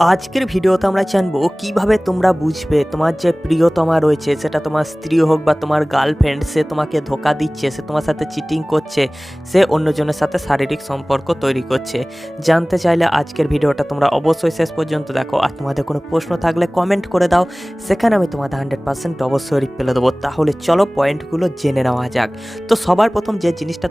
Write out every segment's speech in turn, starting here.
আজকের ভিডিওতে আমরা জানব কীভাবে তোমরা বুঝবে তোমার যে প্রিয়তমা রয়েছে, সেটা তোমার স্ত্রী হোক বা তোমার গার্লফ্রেন্ড সে তোমাকে ধোকা দিচ্ছে, সে তোমার সাথে চিটিং করছে, সে অন্যজনের সাথে শারীরিক সম্পর্ক তৈরি করছে। জানতে চাইলে আজকের ভিডিওটা তোমরা অবশ্যই শেষ পর্যন্ত দেখো আর তোমাদের কোনো প্রশ্ন থাকলে কমেন্ট করে দাও, সেখানে আমি তোমাদের হান্ড্রেড পার্সেন্ট অবশ্যই রিপ্লাই দেবো। তাহলে চলো পয়েন্টগুলো জেনে নেওয়া যাক। তো সবার প্রথম যে জিনিসটা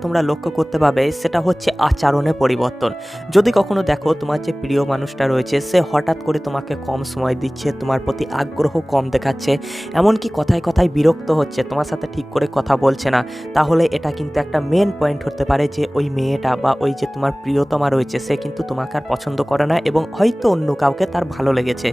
তোমরা লক্ষ্য করতে পারবে সেটা হচ্ছে আচরণে পরিবর্তন। যদি কখনো দেখো তোমার যে প্রিয় মানুষটা রয়েছে, সে হঠাৎ করে তোমাকে কম সময় দিচ্ছে, তোমার প্রতি আগ্রহ কম দেখাচ্ছে, এমনকি কথায় কথায় বিরক্ত হচ্ছে, তোমার সাথে ঠিক করে কথা বলছে না। তাহলে এটা কিন্তু একটা মেন পয়েন্ট হতে পারে যে ওই মেয়েটা বা ওই যে তোমার প্রিয়তমা রয়েছে, সে কিন্তু তোমাকে আর পছন্দ করে না এবং হয়তো অন্য কাউকে তার ভালো লেগেছে।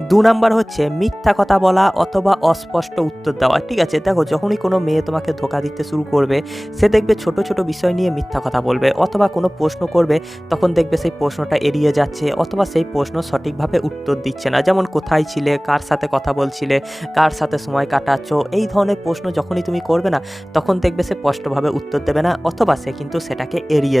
দু নাম্বার হচ্ছে মিথ্যা কথা বলা অথবা অস্পষ্ট উত্তর দেওয়া, ঠিক আছে? দেখো, যখনই কোনো মেয়ে তোমাকে ধোকা দিতে শুরু করবে, সে দেখবে ছোট ছোট বিষয় নিয়ে মিথ্যা কথা বলবে, অথবা কোনো প্রশ্ন করবে, তখন দেখবে সেই প্রশ্নটা এড়িয়ে যাচ্ছে, অথবা সেই প্রশ্ন সঠিকভাবে উত্তর দিচ্ছে না। যেমন, কোথায় ছিলে, কার সাথে কথা বলছিলে, কার সাথে সময় কাটাচ্ছ, এই ধরনের প্রশ্ন যখনই তুমি করবে না, তখন দেখবে সে স্পষ্টভাবে উত্তর দেবে না, অথবা সে কিন্তু সেটাকে এড়িয়ে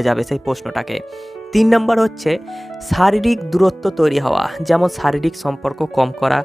যাবে সেই প্রশ্নটাকে। তিন নম্বর হচ্ছে শারীরিক দূরত্ব তৈরি হওয়া, যেমন শারীরিক সম্পর্ক কম করা,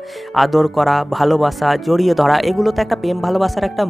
আদর করা, ভালোবাসা, জড়িয়ে ধরা, এগুলো তো একটা প্রেম ভালোবাসার একটা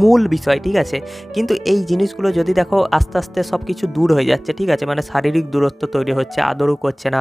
মূল বিষয়, ঠিক আছে? কিন্তু এই জিনিসগুলো যদি দেখো আস্তে আস্তে সব কিছু দূর হয়ে যাচ্ছে, ঠিক আছে? মানে শারীরিক দূরত্ব তৈরি হচ্ছে, আদরও করছে না,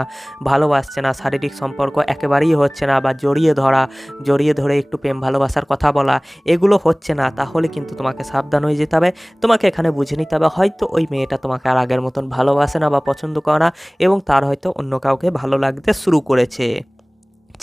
ভালোবাসছে না, শারীরিক সম্পর্ক একেবারেই হচ্ছে না, বা জড়িয়ে ধরা, জড়িয়ে ধরে একটু প্রেম ভালোবাসার কথা বলা, এগুলো হচ্ছে না, তাহলে কিন্তু তোমাকে সাবধান হয়ে যেতে হবে, তোমাকে এখানে বুঝে নিতে হবে, হয়তো ওই মেয়েটা তোমাকে আর আগের মতন ভালোবাসে না বা পছন্দ করে এবং তার হয়তো অন্য কাউকে ভালো লাগতে শুরু করেছে।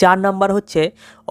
চার নাম্বার হচ্ছে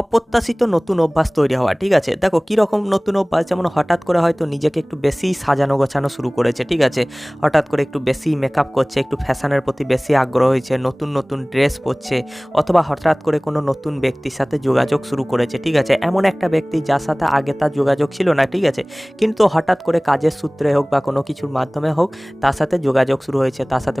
অপ্রত্যাশিত নতুন অভ্যাস তৈরি হওয়া, ঠিক আছে? দেখো, কীরকম নতুন অভ্যাস? যেমন হঠাৎ করে হয়তো নিজেকে একটু বেশি সাজানো গোছানো শুরু করেছে, ঠিক আছে? হঠাৎ করে একটু বেশি মেকআপ করছে, একটু ফ্যাশনের প্রতি বেশি আগ্রহ হয়েছে, নতুন নতুন ড্রেস পরছে, অথবা হঠাৎ করে কোনো নতুন ব্যক্তির সাথে যোগাযোগ শুরু করেছে, ঠিক আছে? এমন একটা ব্যক্তি যার সাথে আগে তার যোগাযোগ ছিল না, ঠিক আছে? কিন্তু হঠাৎ করে কাজের সূত্রে হোক বা কোনো কিছুর মাধ্যমে হোক, তার সাথে যোগাযোগ শুরু হয়েছে, তার সাথে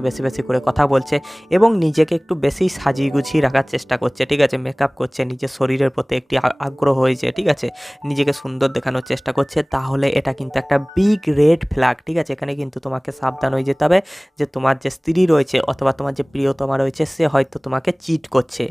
বেশি বেশি করে কথা বলছে এবং নিজেকে একটু বেশি সাজিয়ে গুছিয়ে রাখার চেষ্টা করছে, ঠিক আছে? মেকআপ করছে, নিজের শরীরের প্রতি একটি আগ্রহ হয়েছে, ঠিক আছে? নিজেকে সুন্দর দেখানোর চেষ্টা করছে, তাহলে এটা কিন্তু একটা বিগ রেড ফ্ল্যাগ ঠিক আছে? এখানে কিন্তু তোমাকে সাবধান হয়ে যেতে হবে যে তোমার যে স্ত্রী রয়েছে অথবা তোমার যে প্রিয়তমা রয়েছে, সে হয়তো তোমাকে চিট করছে।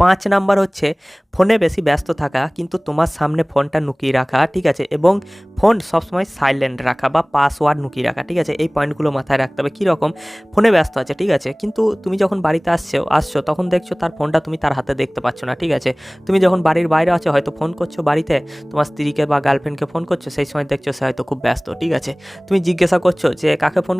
পাঁচ নাম্বার হচ্ছে ফোনে বেশি ব্যস্ত থাকা, কিন্তু তোমার সামনে ফোনটা লুকিয়ে রাখা, ঠিক আছে? এবং ফোন সবসময় সাইলেন্ট রাখা বা পাসওয়ার্ড লুকিয়ে রাখা, ঠিক আছে? এই পয়েন্টগুলো মাথায় রাখতে হবে। কীরকম? ফোনে ব্যস্ত আছে, ঠিক আছে? কিন্তু তুমি যখন বাড়িতে আসছো আসছো, তখন দেখছ তার ফোনটা তুমি তার হাতে দেখতে পাচ্ছ না, ঠিক আছে? তুমি যখন বাড়ির বাইরে আছো, হয়তো ফোন করছ বাড়িতে, তোমার স্ত্রীকে বা গার্লফ্রেন্ডকে ফোন করছ, সেই সময় দেখছ সে হয়তো খুব ব্যস্ত, ঠিক আছে? তুমি জিজ্ঞাসা করছ যে, কাকে ফোন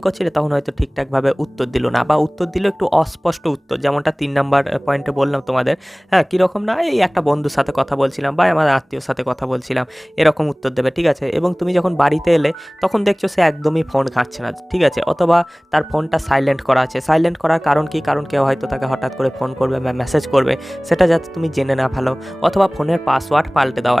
করছিলে? তখন হয়তো ঠিকঠাকভাবে উত্তর দিল না বা উত্তর দিল একটু অস্পষ্ট উত্তর, যেমনটা তিন নাম্বার পয়েন্টে বললাম তোমাদের। হ্যাঁ কীরকম না? এই একটা বন্ধুর সাথে কথা বলছিলাম বা আমার আত্মীয়র সাথে কথা বলছিলাম, এরকম উত্তর দেবে, ঠিক আছে? এবং তুমি যখন বাড়িতে এলে, তখন দেখছ সে একদমই ফোন ঘাঁটছে না, ঠিক আছে? অথবা তার ফোনটা সাইলেন্ট করা আছে। সাইলেন্ট করার কারণ কি? কারণ কেউ হয়তো তাকে হঠাৎ করে ফোন করবে বা মেসেজ করবে। সেটা যাতে তুমি জেনে না ভালো অথবা ফোনের পাসওয়ার্ড পাল্টে দেওয়া,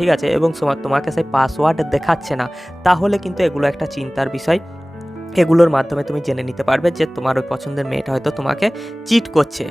ঠিক আছে? এবং তোমাকে সেই পাসওয়ার্ড দেখাচ্ছে না। তাহলে কিন্তু এগুলো একটা চিন্তার বিষয়। এগুলোর মাধ্যমে তুমি জেনে নিতে পারবে যে তোমার ওই পছন্দের মেয়েটা হয়তো তোমাকে চিট করছে।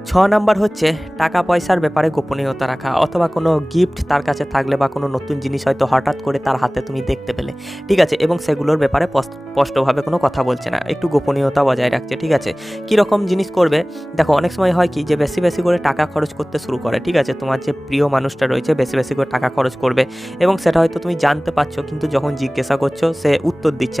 ছ নাম্বার হচ্ছে টাকা পয়সার ব্যাপারে গোপনীয়তা রাখা অথবা কোনো গিফট তার কাছে থাকলে বা কোনো নতুন জিনিস হয়তো হঠাৎ করে তার হাতে তুমি দেখতে পেলে, ঠিক আছে? এবং সেগুলোর ব্যাপারে স্পষ্টভাবে কোনো কথা বলছে না, একটু গোপনীয়তা বজায় রাখছে, ঠিক আছে? কীরকম জিনিস করবে? দেখো, অনেক সময় হয় কি যে বেশি বেশি করে টাকা খরচ করতে শুরু করে, ঠিক আছে? তোমার যে প্রিয় মানুষটা রয়েছে বেশি বেশি করে টাকা খরচ করবে এবং সেটা হয়তো তুমি জানতে পারছ কিন্তু যখন জিজ্ঞাসা করছ সে উত্তর দিচ্ছে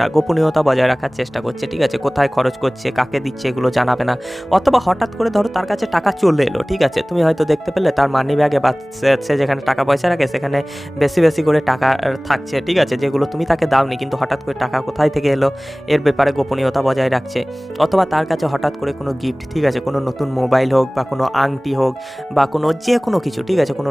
না, গোপনীয়তা বজায় রাখার চেষ্টা করছে, ঠিক আছে? কোথায় খরচ করছে, কাকে দিচ্ছে, এগুলো জানাবে না। অথবা হঠাৎ করে ধরো তার কাছে টাকা চলে এলো, ঠিক আছে? তুমি হয়তো দেখতে পেলে তার মানি ব্যাগে বা সে- যেখানে টাকা পয়সা রাখে, সেখানে বেশি বেশি করে টাকা থাকছে, ঠিক আছে? যেগুলো তুমি তাকে দাওনি, কিন্তু হঠাৎ করে টাকা কোথায় থেকে এলো, এর ব্যাপারে গোপনীয়তা বজায় রাখছে। অথবা তার কাছে হঠাৎ করে কোনো গিফট ঠিক আছে? কোনো নতুন মোবাইল হোক বা কোনো আংটি হোক বা কোনো যে কোনো কিছু, ঠিক আছে? কোনো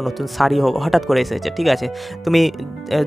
নতুন শাড়ি হোক, হঠাৎ করে এসেছে, ঠিক আছে? তুমি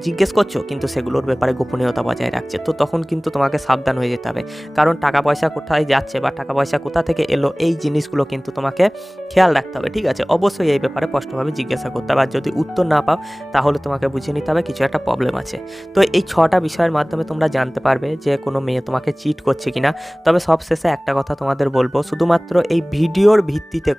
জিজ্ঞেস করছ, কিন্তু সেগুলোর ব্যাপারে গোপনীয়তা বজায় রাখছে। তো তখন কিন্তু তোমাকে সাবধান হয়ে যেতে হবে। কারণ টাকা পয়সা কোথায় যাচ্ছে বা টাকা পয়সা কোথা থেকে এলো, এই জিনিসগুলো কিন্তু তোমাকে খেয়াল রাখতে হবে, ঠিক আছে? অবশ্যই এই ব্যাপারে স্পষ্টভাবে জিজ্ঞাসা করতে হবে। আর যদি উত্তর না পাও, তাহলে তোমাকে বুঝে নিতে হবে, কিছু একটা প্রবলেম আছে। তো এই ছটা বিষয়ের মাধ্যমে তোমরা জানতে পারবে যে কোনো মেয়ে তোমাকে চিট করছে কি না তবে সবশেষে একটা কথা তোমাদের বলব, শুধুমাত্র এই ভিডিওর ভিত্তিতে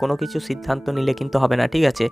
কোনো কিছু সিদ্ধান্ত নিলে কিন্তু হবে না, ঠিক আছে?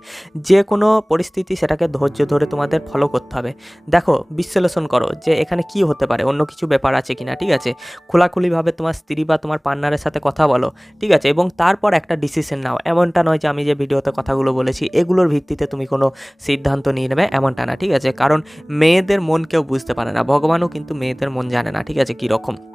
যে কোনো পরিস্থিতি সেটাকে ধৈর্য ধরে তোমাদের ফলো করতে হবে। দেখো, বিশ্লেষণ করো যে এখানে কি হতে পারে, অন্য কিছু ব্যাপার আছে কিনা, ঠিক আছে? খোলাখুলিভাবে তোমার স্ত্রী বা তোমার পার্টনারের সাথে কথা বলো, ঠিক আছে? এবং তারপর একটা ডিসিশন নাও। এমনটা নয় যে আমি যে ভিডিওতে কথাগুলো বলেছি, এগুলোর ভিত্তিতে তুমি কোনো সিদ্ধান্ত নিয়ে নেবে, এমনটা না, ঠিক আছে? কারণ মেয়েদের মন কেউ বুঝতে পারে না, ভগবানও কিন্তু মেয়েদের মন জানে না, ঠিক আছে? কীরকম?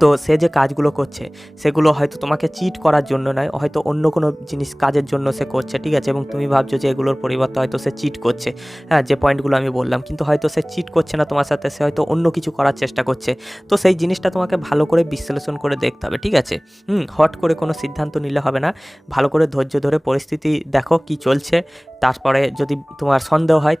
তো সে যে কাজগুলো করছে, সেগুলো হয়তো তোমাকে চিট করার জন্য নয়, হয়তো অন্য কোনো জিনিস কাজের জন্য সে করছে, ঠিক আছে? এবং তুমি ভাবছ যে এগুলোর পরিবর্তে হয়তো সে চিট করছে। হ্যাঁ যে পয়েন্টগুলো আমি বললাম, কিন্তু হয়তো সে চিট করছে না তোমার সাথে, সে হয়তো অন্য কিছু করার চেষ্টা করছে। তো সেই জিনিসটা তোমাকে ভালো করে বিশ্লেষণ করে দেখতে হবে, ঠিক আছে? হুম, হট করে কোনো সিদ্ধান্ত নিলে হবে না। ভালো করে ধৈর্য ধরে পরিস্থিতি দেখো কি চলছে। তারপরে যদি তোমার সন্দেহ হয়,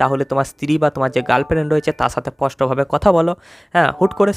তাহলে তোমার স্ত্রী বা তোমার যে গার্লফ্রেন্ড রয়েছে, তার সাথে স্পষ্টভাবে কথা বলো। হ্যাঁ হুট করে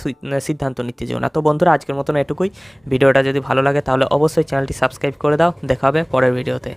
সিদ্ধান্ত নিতে যেও না। তো বন্ধুরা, আজকের মতন এটুকুই। ভিডিওটা যদি ভালো লাগে, তাহলে অবশ্যই চ্যানেলটি সাবস্ক্রাইব করে দাও। দেখাবে পরের ভিডিওতে।